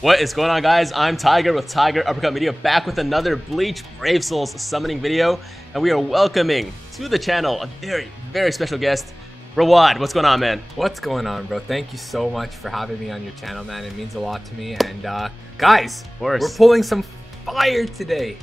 What is going on guys? I'm Tiger with Tiger Uppercut Media back with another Bleach Brave Souls summoning video and we are welcoming to the channel a very, very special guest, Rawaad. What's going on man? What's going on bro? Thank you so much for having me on your channel man. It means a lot to me and uh, guys, we're pulling some fire today.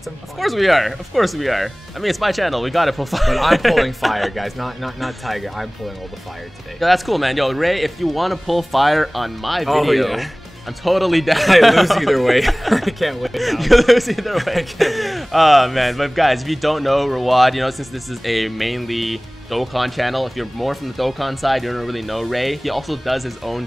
Some of course we are. Of course we are. I mean, it's my channel. We gotta pull fire. But I'm pulling fire, guys. Not not not Tiger. I'm pulling all the fire today. Yeah, that's cool, man. Yo, Ray, if you want to pull fire on my oh, video, oh, yeah. I'm totally down. I lose either way. I can't wait. now. You lose either way. I can't win. Oh, man. But guys, if you don't know Rawaad, you know, since this is a mainly Dokkan channel, if you're more from the Dokkan side, you don't really know Ray. He also does his own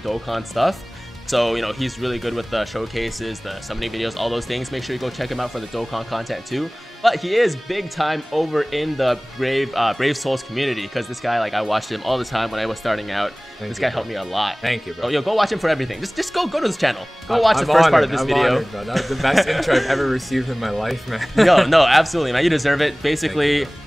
Dokkan stuff. So, you know, he's really good with the showcases, the summoning videos, all those things. Make sure you go check him out for the Dokkan content too. But he is big time over in the Brave uh, Brave Souls community because this guy, like, I watched him all the time when I was starting out. Thank this guy bro. helped me a lot. Thank you, bro. Oh, yo, go watch him for everything. Just just go go to this channel. Go watch I'm the first honored. part of this I'm video. Honored, bro. That was the best intro I've ever received in my life, man. yo, no, absolutely, man. You deserve it. Basically, you,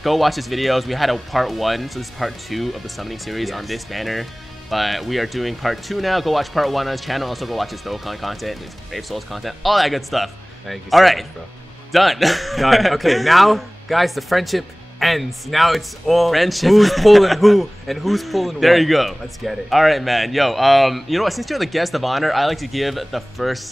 go watch his videos. We had a part one, so this is part two of the summoning series yes. on this banner. But we are doing part two now. Go watch part one on his channel. Also go watch his Dokkan content, his Brave Souls content, all that good stuff. Thank you so All right, much, bro. Done. Done. Okay, now, guys, the friendship ends. Now it's all friendship. who's pulling who and who's pulling There what. you go. Let's get it. All right, man. Yo, um, you know what? Since you're the guest of honor, I like to give the first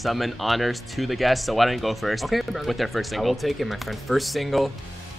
summon honors to the guest. So why don't you go first? Okay, brother. With their first single. I will take it, my friend. First single.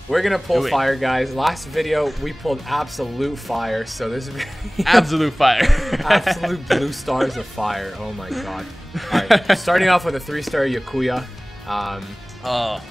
We're gonna pull fire, guys. Last video we pulled absolute fire, so this is absolute fire. absolute blue stars of fire. Oh my god. All right, starting off with a three-star Byakuya. Um, oh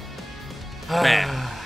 man.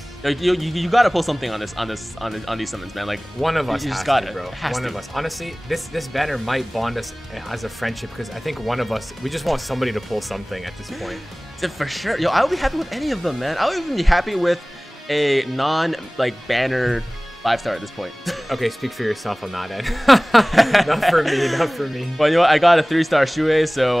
You, you, you gotta pull something on this on this on this, on these summons, man. Like one of us you just got it, bro. One to. of us. Honestly, this this banner might bond us as a friendship because I think one of us we just want somebody to pull something at this point. For sure, yo, I would be happy with any of them, man. I would even be happy with a non like banner five star at this point. okay, speak for yourself on that end. not for me, not for me. Well, you know what? I got a three star Shue, so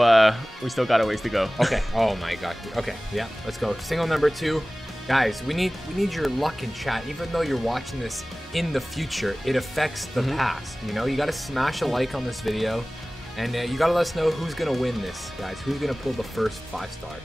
uh, we still got a ways to go. Okay. Oh my god. Okay. Yeah. Let's go. Single number two. Guys, we need we need your luck in chat. Even though you're watching this in the future, it affects the mm -hmm. past. You know, you gotta smash a like on this video, and uh, you gotta let us know who's gonna win this, guys. Who's gonna pull the first five star?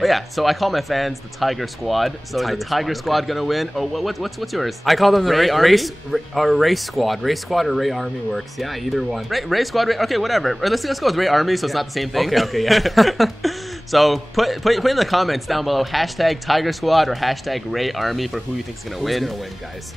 Oh yeah, so I call my fans the Tiger Squad. So the Tiger is the Tiger Squad, Squad okay. gonna win, or what, what's what's yours? I call them the Ray, race or race squad. Race squad or Ray Army works. Yeah, either one. Ray, Ray Squad. Ray, okay, whatever. Or let's let's go with Ray Army, so yeah. it's not the same thing. Okay, okay, yeah. so put, put put in the comments down below hashtag Tiger Squad or hashtag Ray Army for who you think is gonna Who's win. Who's gonna win, guys?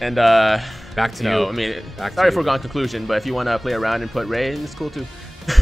And uh, back to you. Know, I mean, Back sorry for gone conclusion, but if you want to play around and put Ray, in it's cool too.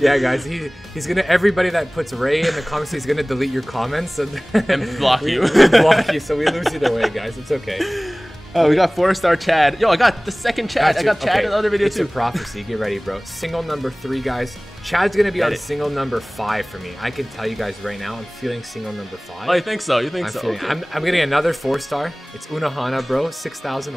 yeah, guys, he he's gonna everybody that puts Ray in the comments, he's gonna delete your comments and, and block you. we block you, so we lose either way, guys. It's okay. Oh, we got four star Chad. Yo, I got the second Chad. I got Chad okay. in the other video it's too. It's a prophecy. Get ready, bro. Single number three, guys. Chad's gonna be Get on it. single number five for me. I can tell you guys right now, I'm feeling single number five. Oh, you think so? You think I'm so? Feeling, okay. I'm, I'm getting another four star. It's Unohana, bro. Six thousand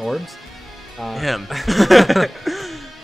orbs. Uh, Damn.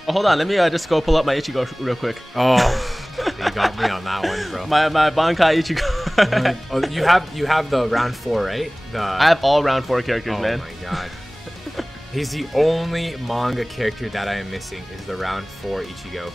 Oh, hold on. Let me uh, just go pull up my Ichigo real quick. Oh, you got me on that one, bro. My my Bankai Ichigo. oh, you have you have the round four, right? The. I have all round four characters, oh, man. Oh my god. He's the only manga character that I am missing is the round four Ichigo. Oh,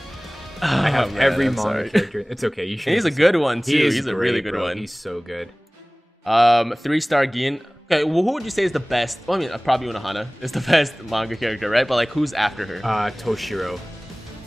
I have man, every I'm manga sorry. character. It's okay. You should. He's a good one too. He He's great, a really good bro. one. He's so good. Um, three star Gin. Okay, well, who would you say is the best? Well, I mean, probably Unohana is the best manga character, right? But like, who's after her? Uh, Toshiro. Toshiro?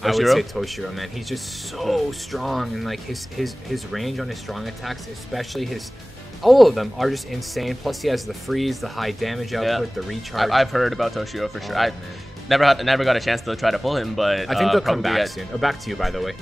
I would say Toshiro, man. He's just so strong, and like his his his range on his strong attacks, especially his, all of them are just insane. Plus, he has the freeze, the high damage output, yeah. the recharge. I, have heard about Toshiro for sure. Oh, I man. never had never got a chance to try to pull him, but I think uh, they'll come back soon. Oh, back to you, by the way.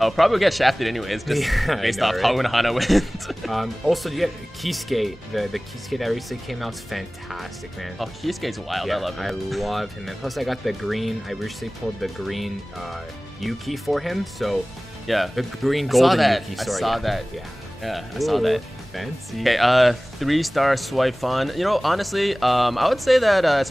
I'll probably get shafted anyways, just yeah, based know, off right? how Unohana went. um, also, you get Kisuke. The the Kisuke that recently came out is fantastic, man. Oh, Kisuke's wild. Yeah, I love him. I love him, man. Plus, I got the green. I recently pulled the green uh, Yuki for him, so yeah, the green golden Yuki. Sorry, I saw yeah. that. Yeah, yeah, I Ooh, saw that. Fancy. Okay, uh, three star Soi Fon. You know, honestly, um, I would say that uh, it's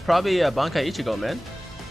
probably a Bankai Ichigo, man.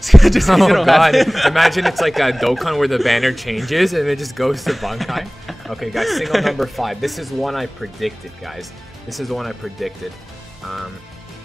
just, oh god! Imagine it's like a Dokkan where the banner changes and it just goes to Bankai. Okay, guys, single number five. This is one I predicted, guys. This is the one I predicted. Um,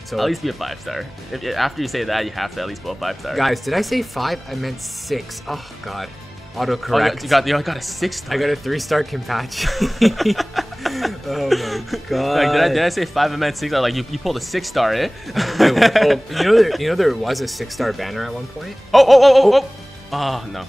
so at least be a five star. If, after you say that, you have to at least be a five star. Guys, did I say five? I meant six. Oh god. Auto Oh, correct. you got you got a six star. I got a three star Kenpachi. oh my god. Like, did I, did I say five? I meant six. star? Like you, you pulled a six star, eh? Oh, you know there, you know there was a six star banner at one point. Oh, oh, oh, oh, oh. Oh, no.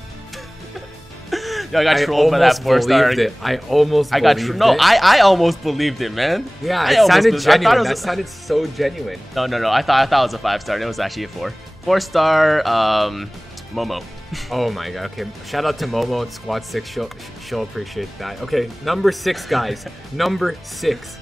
Yo, I got I trolled by that almost four star. believed it. I almost I got no. it. I, I almost believed it, man. yeah, I it sounded I genuine. it was That sounded so genuine. No, no, no. I thought I thought it was a five star. and It was actually a four. Four star. Um, Momo. Oh my god. Okay, shout out to Momo at Squad Six. She'll she'll appreciate that. Okay, number six, guys. number six.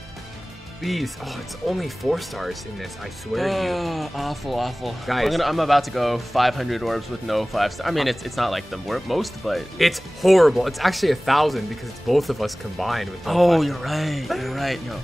Please. Oh, it's only four stars in this. I swear to you. Oh, awful, awful. Guys. I'm, gonna, I'm about to go 500 orbs with no five star. I mean, it's it's not like the most, but It's horrible. It's actually a thousand because it's both of us combined with. no oh, five. you're right. You're right. Yo.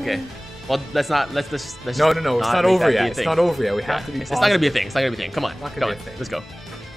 Okay. Well, let's not. Let's just. Let's No, just no, no. It's not over yet. It's not over yet. We Yeah, have to be. It's, it's not gonna be a thing. It's not gonna be a thing. Come on. Not gonna Come be on. a thing. Let's go.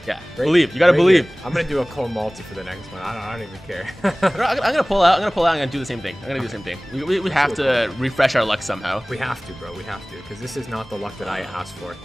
Yeah. Right- believe. You gotta right believe. here. I'm gonna do a cold multi for the next one. I don't, I don't even care. I'm gonna- pull out. I'm gonna pull out. I'm gonna do the same thing. I'm gonna do the same thing. We, we, we have to refresh our luck somehow. we have to, bro. We have to, because this is not the luck that I uh. asked for.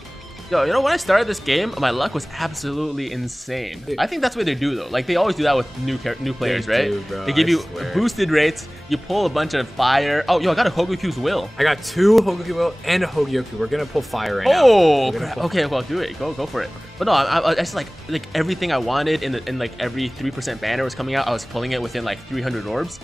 Yo, you know when I started this game, my luck was absolutely insane. Dude. I think that's what they do though. Like they always do that with new new players, They right? do, bro, They give I you swear. boosted rates. You pull a bunch of fire. Oh, yo, I got a Hogyoku's will. I got two Hogyoku Will and a Hogyoku. We're gonna pull fire right now. Oh, crap. pull- okay. Well, do it. Go, go for it. But no, I, I, I just like like everything I wanted in the in like every three percent banner was coming out. I was pulling it within like 300 orbs,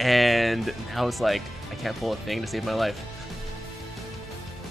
and now it's like I can't pull a thing to save my life.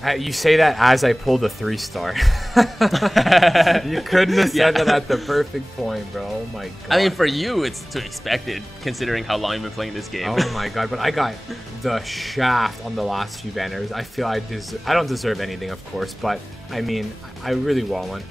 Uh, you say that as I pulled a three star. you couldn't have said Yeah. that at the perfect point, bro. Oh my god. I mean, for you, it's to expected considering how long you've been playing this game. Oh my god, but I got the shaft on the last few banners. I feel I deserve. I don't deserve anything, of course, but I mean, I really want one.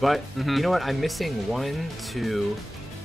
But Mm-hmm. you know what? I'm missing one, two,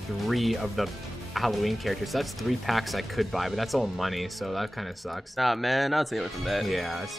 three of the Halloween characters. That's three packs I could buy, but that's all money, so that kind of sucks. Nah, man, I'll stay away from that. Yeah, that's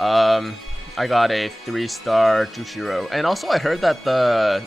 Um, I got a three-star Jushiro, and also I heard that the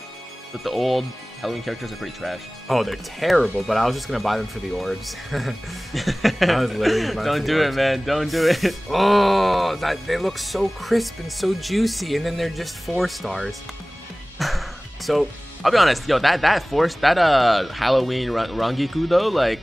that the old Halloween characters are pretty trash. Oh, they're terrible, but I was just gonna buy them for the orbs. I was literally Don't do it, orbs. man. Don't do it. Oh, that they look so crisp and so juicy, and then they're just four stars. So I'll be honest, yo, that that force that uh Halloween Ra- Rangiku though, like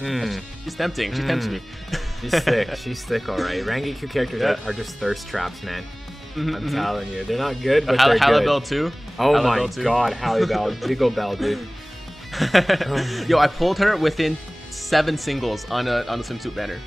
mm, she's tempting. She tempts me. she's thick. She's thick, all right. Rangiku characters Yeah. are, are just thirst traps, man. Mhm, I'm mhm. telling you, they're not good, but Hal- they're Halibel good. too. Oh my too. god, Halibel, Jiggle Bell, dude. Yo, I pulled her within seven singles on a on a swimsuit banner.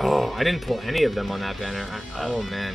Oh, I didn't pull any of them on that banner. I, oh man,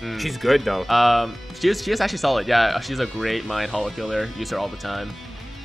Mm. she's good though. Um, she is she is actually solid. Yeah, she's a great mind holo killer. Use her all the time.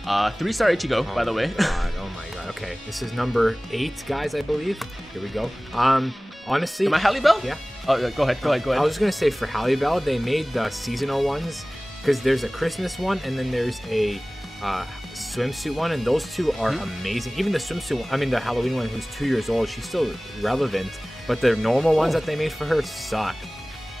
Uh, three star Ichigo, Oh by the way. God, oh my god. Okay, this is number eight, guys. I believe. Here we go. Um, honestly, Am I Halibel? yeah. Oh, go ahead. Go ahead. Go ahead. I was gonna say for Halibel, they made the seasonal ones because there's a Christmas one and then there's a uh, swimsuit one, and those two are Hmm? amazing. Even the swimsuit, one, I mean the Halloween one, who's two years old, she's still relevant. But the normal ones Oh. that they made for her suck.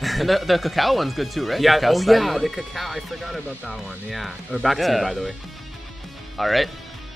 and the, the cacao one's good too, right? Yeah. Oh yeah, one? the cacao. I forgot about that one. Yeah. Uh, back to you, by the way. All right.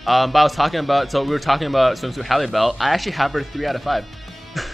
Um, but I was talking about. So we were talking about swimsuit Halibel. I actually have her three out of five.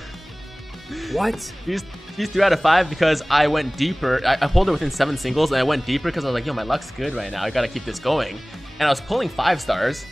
What? She's she's three out of five because I went deeper. I, I pulled her within seven singles, and I went deeper because I was like, yo, my luck's good right now. I gotta keep this going. And I was pulling five stars,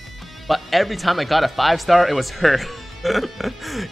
but every time I got a five star, it was her.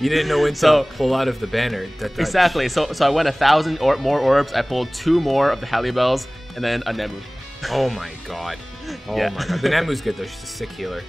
You didn't know when So- to pull out of the banner. That, that exactly. So so I went a thousand or more orbs. I pulled two more of the Halibels, and then a Nemu. Oh my god. Oh Yeah. my god. The Nemu's good though. She's a sick healer.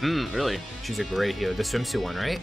Hmm, really? She's a great healer. The swimsuit one, right?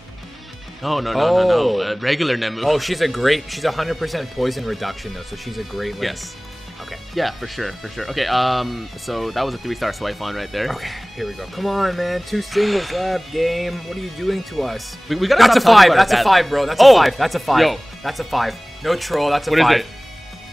No, no, no, no, no. Oh. A regular Nemu. Oh, she's a great. She's a hundred percent poison reduction though, so she's a great. Link. yes. Okay. Yeah, for sure, for sure. Okay, um, so that was a three-star Soi Fon right there. Okay. Here we go. Come on, man. Two singles left. Game. What are you doing to us? We, we gotta That's a five. That's a five, bro. That's Oh, a five. That's a five. yo. That's a five. No troll. That's a What is five. it?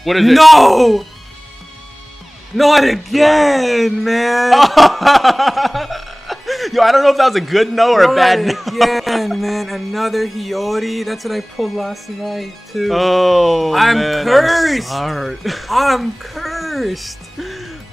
What is it? No. Not again, man. Yo, I don't know if that was a good no or a bad no. again, man. Another Hiyori. That's what I pulled last night too. Oh, I'm man, cursed. I'm. I'm cursed.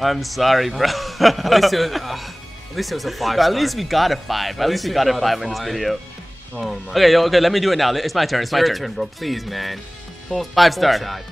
I'm sorry, bro. At least it was. Uh, at least it was a five. At star. least we got a five. At, least we got, a five in this video. Oh my. Okay, yo, okay, let me do it now. It's my turn. It's, It's my your turn. turn, bro. Please, man. Pull, Five star. shot.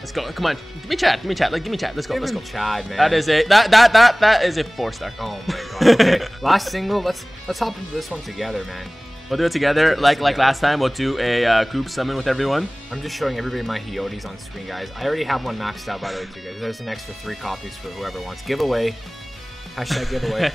Let's go. Come on. Give me chat. Give me chat. Like, give me chat. Let's go. Give Let's go. Chad, man. That is a that that that that is a four star. Oh my god. Okay. Last single. Let's let's hop into this one together, man. We'll do it together. Like like last time, we'll do a uh, group summon with everyone. I'm just showing everybody my Hiyoris on screen, guys. I already have one maxed out, by the way, too, guys. There's an extra three copies for whoever wants. Giveaway. Hashtag giveaway.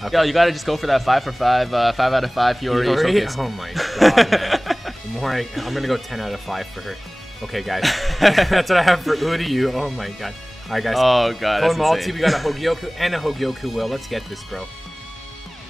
Yo, you gotta just go for that five for five, uh, five out of five Hiyori? Oh my god, man. The more I, I'm gonna go 10 out of 5 for her. Okay, guys. That's what I have for Uryu. Oh my god. All right, guys. Oh god, cold multi, we got a Hogyoku and a Hogyoku will. Let's get this, bro.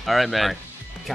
All right, man. All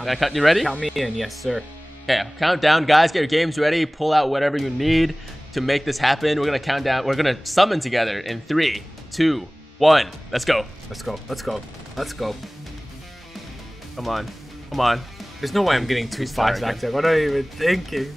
right. Count, You ready? count me in, yes, sir. Okay, count down, guys. Get your games ready. Pull out whatever you need to make this happen. We're gonna count down. We're gonna summon together in three, two, one. Let's go. Let's go. Let's go. Let's go. Come on, come on. There's no way I'm getting two fives back there. What are you even thinking?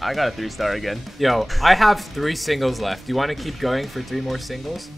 I got a three star again. Yo, I have three singles left. Do you want to keep going for three more singles?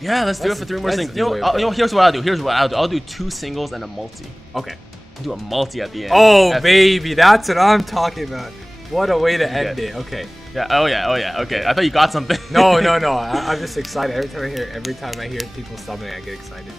Yeah, let's, do it for three more let's You know, it, you know, here's what I'll do. Here's what I'll do. I'll do two singles and a multi. Okay. I'll do a multi at the end. Oh, F- baby, that's what I'm talking about. What a way to end good. it. Okay. Yeah. Oh yeah. Oh yeah. Okay. I thought you got something. No, no, no. I, I'm just excited every time I hear every time I hear people summoning. I get excited.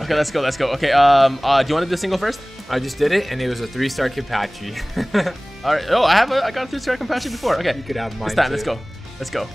Okay. Let's go. Let's go. Okay. Um. Uh. Do you want to do a single first? I just did it, and it was a three-star Kenpachi. All right. Oh, I have a. I got a three star compassion before. Okay. you could have mine. This time, too. let's go. Let's go.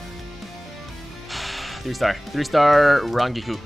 Three star. Three star Rangiku.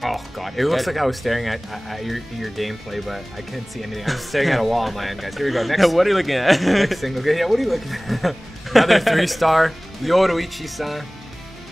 Oh god, it looks Yeah. like I was staring at, at, your your gameplay, but I couldn't see anything. I was staring at a wall on my end, guys. Here we go. Next, what are you looking at? next single. Okay, yeah. What are you looking at? Another three-star Yoruichi-san.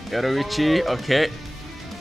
Yoruichi. Okay.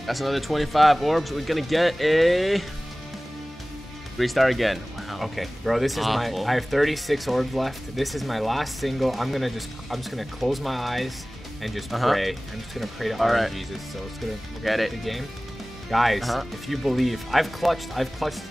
That's another 25 orbs. We're gonna get a three star again. Wow. Okay, bro, this is Awful. my. I have 36 orbs left. This is my last single. I'm gonna just. I'm just gonna close my eyes and just Uh-huh. pray. I'm just gonna pray to All right. Jesus. So it's gonna we're Get gonna it. the game, guys. Uh-huh. If you believe, I've clutched. I've clutched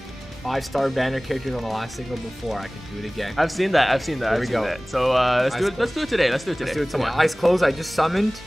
five-star banner characters on the last single before. I can do it again. I've seen that. I've seen that. Here I've we go. that. So uh, let's do Eyes it. Let's do it today. Let's do it today. Let's do it. So Come on. eyes closed. I just summoned.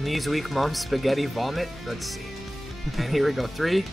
Knees weak, mom, spaghetti, vomit. Let's see. And here we go. Three.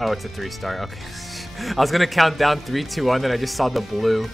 Oh, it's a three-star. Okay. I was gonna count down three, two, one, then I just saw the blue.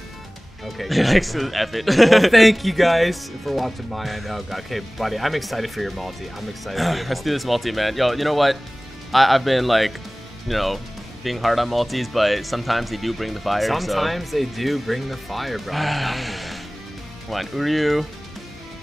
Okay. so F it. well, thank you guys for watching my end. Oh god, okay, buddy, I'm excited for your multi. I'm excited for your Let's do this multi, man. Yo, you know what? I, I've been like, you know, being hard on multis, but sometimes they do bring the fire. So. Sometimes they do bring the fire, bro. I'm telling you. Come on, Uryu.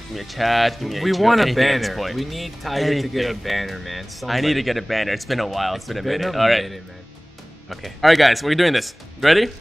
Give me a chat. Give me a We Ichigo, want a anything banner. We need Tiger to get a banner, man. I need to get a banner. It's been a while. It's it's been a minute. All right. minute. Okay. All right, guys. We're doing this. Ready?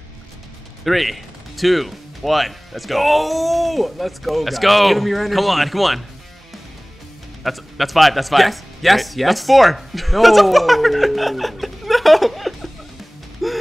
Three, two, one. Let's go. Oh, let's go. Let's guys. go. Give 'em your energy. Come on, come on. That's that's five. That's five. Yes, yes, Wait, yes. That's four. No.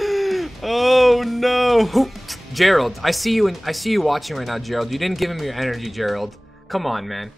Oh no. Who- Gerald, I see you. In, I see you watching right now, Gerald. You didn't give him your energy, Gerald. Come on, man.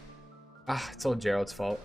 Ah, it's all Gerald's fault.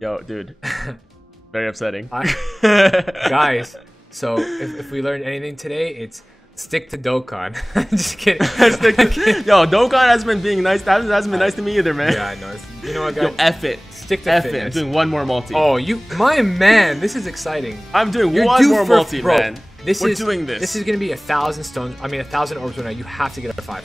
Yo, dude. Very upsetting. I- guys. So if, if we learned anything today, it's stick to Dokkan. Just kidding. Stick to- Yo, Dokkan hasn't been being nice. That hasn't been nice to me either, man. yeah, I know. You know what, guys? Yo? F it. Stick to F it. I'm doing one more multi. Oh, you, my man, this is exciting. I'm doing You're one more multi, bro. man. This We're is doing this. This is gonna be a thousand stones. I mean, a thousand orbs right now. You have to get a five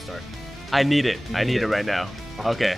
star. I need it. I need need it. it right now. Okay.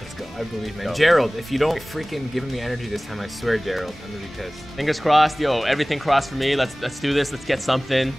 Let's go. I believe, man. Go. Gerald, if you don't freaking give me energy this time, I swear, Gerald, I'm gonna be pissed. Fingers crossed. Yo, everything crossed for me. Let's let's do this. Let's get something.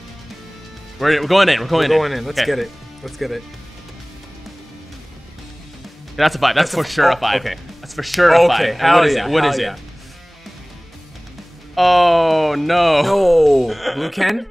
We're, we're going in. We're going We're going, going in. Let's Okay. get it. Let's get it. That's a five. That's, That's a for sure oh, a five. okay. That's for sure a Okay, five. And hell what is yeah, it? What hell is yeah. it? Oh no. No, Blue Ken.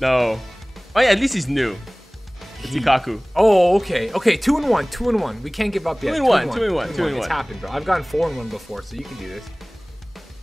No. Oh yeah, at least he's new. It's Ikaku. Oh, okay, okay. Two and one. Two and one. We can't give up yet. and one, two and one, two and It's one. happened, bro. I've gone four and one before, so you can do this.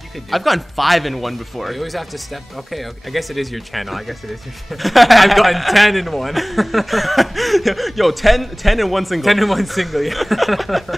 You could do. I've gone five and one before. You always have to step. Okay, okay. I guess it is your channel. I guess it is your channel. I've gotten 10 and 1. Yo, 10, 10 and one single. 10 and 1 single, yeah.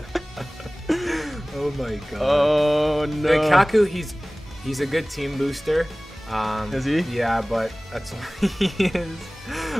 oh my god. Oh no. Ikaku, he's he's a good team booster. Um, Is he? Yeah, but that's all he is.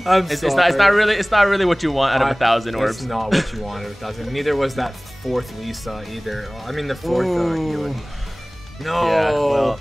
I'm It's, sorry. it's not. It's not really. It's not really what you want out of a thousand That's It's not what you wanted. A thousand. Neither was that fourth Lisa either. I mean the fourth. Uh, Ewan. No. Yeah. Well,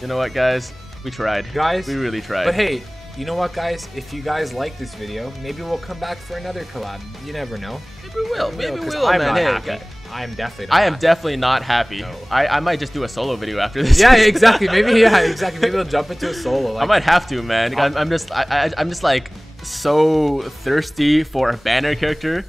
you know what, guys? We tried. Guys, we really tried. But hey, you know what, guys? If you guys like this video, maybe we'll come back for another collab. You never know. Maybe we will. Maybe we'll. I'm man. not happy. I am definitely. Not I am happy. definitely not happy. No. I, I might just do a solo video after this. Yeah, exactly. Maybe yeah, exactly. Maybe we'll jump into a solo. Like, I might have to, man. I'm, I'm just, I, I, I'm just like so thirsty for a banner character.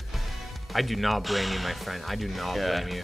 I do not blame you, my friend. I do not Yeah. blame you.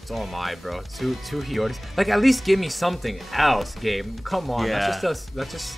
It's all my bro. Two two Hiyoris. Like at least give me something else, game. Come on. Yeah. That's just us. That's just.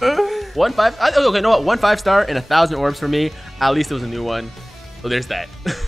One five. I, okay, you know what? One five star and a thousand orbs for me. At least it was a new one. So there's that.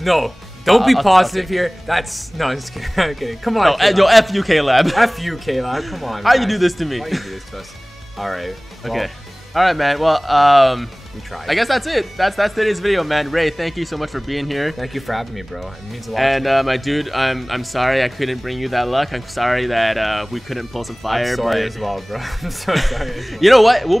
No. Don't be I'll- I'll positive here. That's no. I'm just kidding. I'm kidding. Come on. and yo. F you, K-Lab. F you, K-Lab. Come on. How you do this to me? Why you do this to us? All right. Well, Okay. All right, man. Well, um, We tried. I guess that's it. That's that's today's video, man. Ray, thank you so much for being here. Thank you for having me, bro. It means a lot. And uh, my dude, I'm I'm sorry I couldn't bring you that luck. I'm sorry that uh, we couldn't pull some fire. I'm sorry but as well, bro. I'm so sorry well. you know what? We'll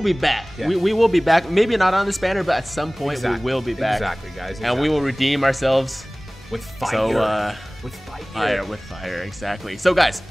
be back. Yeah. We, we will be back. Maybe not on this banner, but at some point Exactly. we will be back. Exactly, guys. And we will redeem ourselves. With fire. So uh, with fire. fire with fire, exactly. So guys,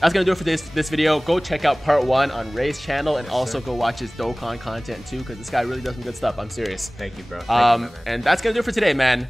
that's gonna do it for this this video. Go check out part one on Ray's channel, and also sir. go watch his Dokkan content too, because this guy really does some good stuff. I'm serious. Thank you, bro. Thank Um, you, and that's gonna do it for today, man.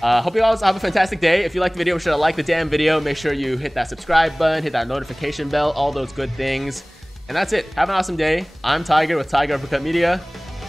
Uh, hope you all have a fantastic day. If you like the video, be sure to like the damn video. Make sure you hit that subscribe button, hit that notification bell, all those good things. And that's it. Have an awesome day. I'm Tiger with Tiger Uppercut Media,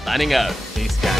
signing out. Peace, guys.